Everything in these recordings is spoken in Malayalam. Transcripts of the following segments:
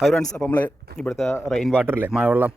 ഹായ് ഫ്രണ്ട്സ് അപ്പോൾ നമ്മൾ ഇവിടുത്തെ റെയിൻ വാട്ടർ അല്ലേ മഴവെള്ളം.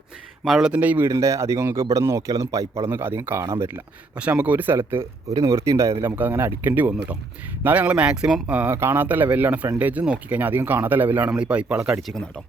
മഴവെള്ളത്തിന്റെ ഈ വീടിന്റെ അധികം നമുക്ക് ഇവിടെ നിന്ന് നോക്കിയാലൊന്നും പൈപ്പുകളൊന്നും അധികം കാണാൻ പറ്റില്ല. പക്ഷേ നമുക്ക് ഒരു സ്ഥലത്ത് ഒരു നിവൃത്തി ഉണ്ടായിരുന്നില്ല നമുക്ക് അങ്ങനെ അടിക്കേണ്ടി വന്നു കേട്ടോ. എന്നാലും ഞങ്ങൾ മാക്സിമം കാണാത്ത ലെവലിലാണ് ഫ്രണ്ടേജ് നോക്കിക്കഴിഞ്ഞാൽ അധികം കാണാത്ത ലെവലിലാണ് നമ്മൾ ഈ പൈപ്പുകളൊക്കെ അടിച്ചിരിക്കുന്നത് കേട്ടോ.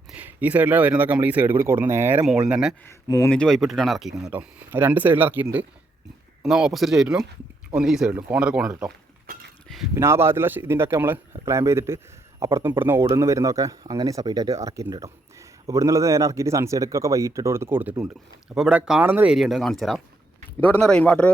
ഈ സൈഡിൽ വരുന്നതൊക്കെ നമ്മൾ ഈ സൈഡിൽ കൂടി കൊടുന്ന് നേരെ മുകളിൽ തന്നെ മൂന്നിഞ്ച് പൈപ്പ് ഇട്ടിട്ടാണ് ഇറക്കിക്കുന്നത് കേട്ടോ. രണ്ട് സൈഡിൽ ഇറക്കിയിട്ടുണ്ട്. ഒന്ന് ഓപ്പോസിറ്റ് സൈഡിലും ഒന്ന് ഈ സൈഡിലും കോണർ കോണർ കേട്ടോ. പിന്നെ ആ ഭാഗത്തുള്ള ഇതിന്റെയൊക്കെ നമ്മൾ ക്ലാമ്പ് ചെയ്തിട്ട് അപ്പുറത്തും ഇപ്പുറത്തും ഓടുന്ന് വരുന്നതൊക്കെ അങ്ങനെ സെപ്പറേറ്റ് ആയിട്ട് ഇറക്കിയിട്ടുണ്ട് കേട്ടോ. ഇവിടെ നിന്നുള്ളത് നേരെ ഇറക്കിയിട്ട് സൺസൈഡൊക്കെ വൈകിട്ടിട്ട് കൊടുത്ത് കൊടുത്തിട്ടുണ്ട്. അപ്പോൾ ഇവിടെ കാണുന്നൊരു ഏരിയ ഉണ്ട് കാണിച്ചു തരാം. ഇതിവിടെ നിന്ന് റെയിൻ വാട്ടർ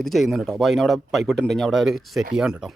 ഇത് ചെയ്യുന്നുണ്ട് കേട്ടോ. അപ്പോൾ അതിനവിടെ പൈപ്പ് ഇട്ടിട്ടുണ്ടെങ്കിൽ അവിടെ ഒരു സെറ്റ് ചെയ്യാണ്ട് കേട്ടോ.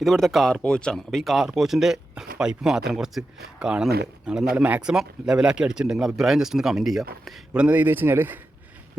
ഇത് ഇവിടുത്തെ കാർ പോച്ചാണ് അപ്പോൾ ഈ കാർ പോച്ചിന്റെ പൈപ്പ് മാത്രം കുറച്ച് കാണുന്നുണ്ട്. ഞങ്ങൾ എന്നാലും മാക്സിമം ലെവലാക്കി അടിച്ചിട്ടുണ്ടെങ്കിൽ അഭിപ്രായം ജസ്റ്റ് ഒന്ന് കമന്റ് ചെയ്യുക. നിന്ന് ഇത് വെച്ച് കഴിഞ്ഞാൽ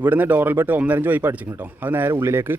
ഇവിടുന്ന് ഡോറൽ ബെട്ട് ഒന്നരഞ്ച് പൈപ്പ് അടിച്ചിട്ടുണ്ട് കേട്ടോ. അത് നേരെ ഉള്ളിലേക്ക്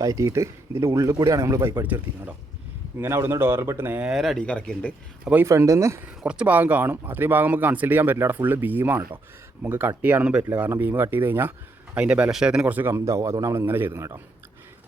കയറ്റിയിട്ട് ഇതിന്റെ ഉള്ളിൽ കൂടിയാണ് നമ്മൾ പൈപ്പ് അടിച്ചെടുത്തിരിക്കുന്നത് കേട്ടോ. ഇങ്ങനെ അവിടുന്ന് ഡോറിൽ പെട്ട് നേരെ അടിയിൽ ഇറക്കിയിട്ടുണ്ട് അപ്പോൾ ഈ ഫ്രണ്ടിൽ നിന്ന് കുറച്ച് ഭാഗം കാണും. അത്രയും ഭാഗം നമുക്ക് കൺസിഡർ ചെയ്യാൻ പറ്റില്ല. അവിടെ ഫുള്ള് ഭീമാണ് കേട്ടോ നമുക്ക് കട്ട് ചെയ്യാനൊന്നും പറ്റില്ല. കാരണം ബീം കട്ട് ചെയ്ത് കഴിഞ്ഞാൽ അതിന്റെ ബലക്ഷയത്തിന് കുറച്ച് കം ഇതാവും. അതുകൊണ്ട് നമ്മൾ ഇങ്ങനെ ചെയ്തു കേട്ടോ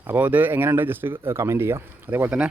അപ്പോൾ ഇത് എങ്ങനെയുണ്ട്? ജസ്റ്റ് കമന്റ് ചെയ്യാം. അതേപോലെ തന്നെ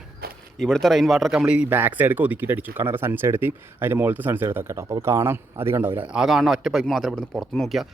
ഇവിടുത്തെ റെയിൻ വാട്ടറൊക്കെ നമ്മൾ ഈ ബാക്ക് സൈഡൊക്കെ ഒതുക്കിയിട്ട് അടിച്ചു. കാരണം സൺ എത്തി അതിന്റെ മുകളിലത്തെ സൺ സൈഡത്തൊക്കെ കേട്ടോ അപ്പോൾ കാണാം അധികം ഉണ്ടാവില്ല. ആ കാണുന്ന ഒറ്റ പൈപ്പ് മാത്രമേ ഇവിടുന്ന് പുറത്ത് നോക്കിയാൽ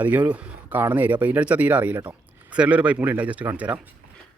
അധികം ഒരു കാണുന്ന ഏരിയ അപ്പോൾ അതിന്റെ അടിച്ചാൽ തീരെ അറിയില്ല കേട്ടോ സൈഡിലൊരു പൈപ്പ് കൂടി ഉണ്ട്. ജസ്റ്റ് കാണിച്ചു തരാം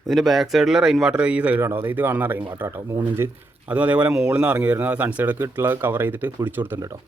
ഇതിന്റെ ബാക്ക് സൈഡിലെ റെയിൻ വാട്ടർ ഈ സൈഡ് കണ്ടോ? അതായത് ഇത് കാണുന്ന റെയിൻ വാട്ടർ കേട്ടോ മൂന്നിഞ്ച്. അതും അതേപോലെ മുകളിൽ നിന്ന് ഇറങ്ങി വരുന്ന സൺ സൈഡൊക്കെ ഇട്ടുള്ള കവർ ചെയ്തിട്ട് പിടിച്ചു കൊടുത്തിട്ടുണ്ട് കേട്ടോ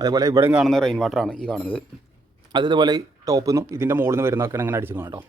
അതേപോലെ ഇവിടെയും കാണുന്ന റെയിൻ വാട്ടറാണ് ഈ കാണുന്നത്. അതുപോലെ ടോപ്പിൽ നിന്നും ഇതിന്റെ മുകളിൽ നിന്ന് വരുന്നതൊക്കെയാണ് അങ്ങനെ അടിച്ചു കേട്ടോ